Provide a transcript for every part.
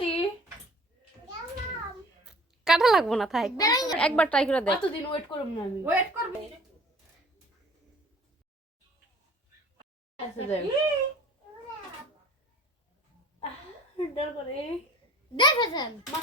কাটি কাটা লাগবো না থাক। একবার ট্রাই করে দেখ। কতদিন ওয়েট করব না আমি? ওয়েট করবি।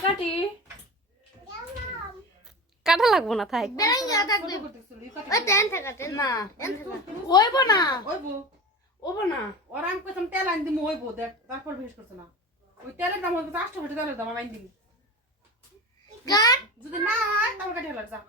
কাটি কাটা লাগবো না থাক। না ওইব না। ওই ওইব না। ওরা আমি কইতাম তেল আনি দিমু ওই দেখ তারপর বিশেষ করছে না। ওই তেলের দাম তেলের দাম আমি আনি দিবি। যদি না হয় তাহলে কাটিয়ে লাগ যা।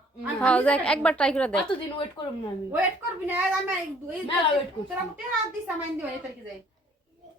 হ্যাঁ দেখ একবার ট্রাই করে দেখ। কতদিন ওয়েট করব না আমি। ওয়েট করবি না আমি এই এই মেলা wait করছি। তোরা তেল আর দিস আমি আনি এই তারিখে যাই।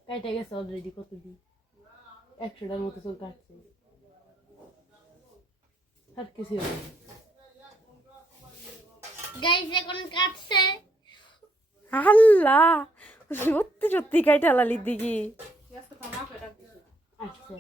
কাইটা গেছে অলরেডি কতদিন? একশোটার মতো চুল কাটছে। আর কিছু হবে গাইস এখন কাটছে। আল্লাহ সত্যি সত্যি কাইটা লালির দিকে। আচ্ছা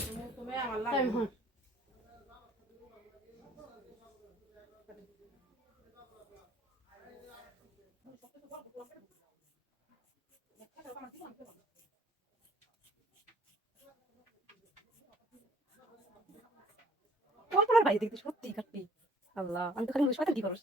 তুমি তুমি আমার টাইম লাগে হট কল্পনার বাইরে দেখতে সত্যি কাটবি আল্লাহ আমি তো খালি শয়তান কি করস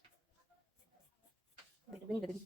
দেখবি দেখবি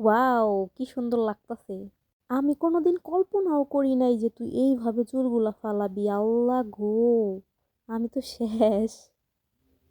Wow, কি সুন্দর লাগতাছে। আমি কোনোদিন কল্পনাও করি নাই যে তুই এইভাবে চুলগুলা ফালাবি, আল্লাহ গো। আমি তো শেষ।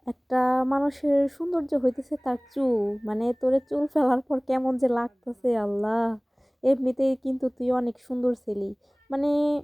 একটা মানুষের সৌন্দর্য হইতেছে তার চুল মানে তোরে চুল ফেলার পর কেমন যে লাগতেছে, আল্লাহ। এমনিতেই কিন্তু তুই অনেক সুন্দর ছিলি। মানে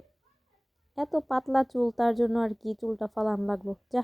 এত পাতলা চুল, তার জন্য আর কি চুলটা ফালান লাগল যা।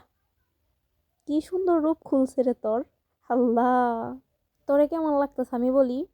কি সুন্দর রূপ খুলছে রে তোর। আল্লাহ। তোরে কেমন লাগতেছে আমি বলি?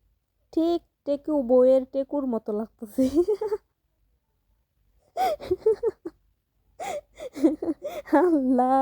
ঠিক টেকু বইয়ের টেকুর মতো লাগতেছে। আল্লাহ।